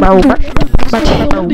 bầu bắt bắt bầu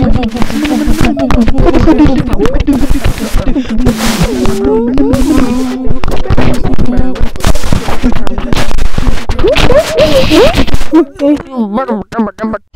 bắt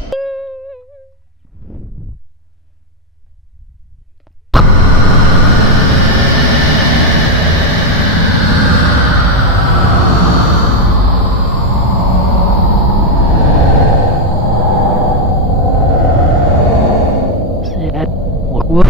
wolf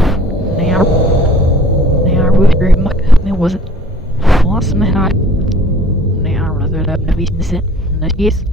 now now with muck was it was my heart now rather than the business it yes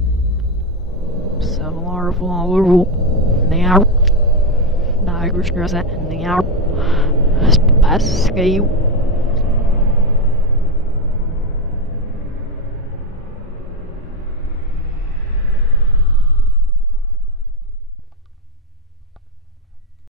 so larval all rule now Niagara stress that now Pascal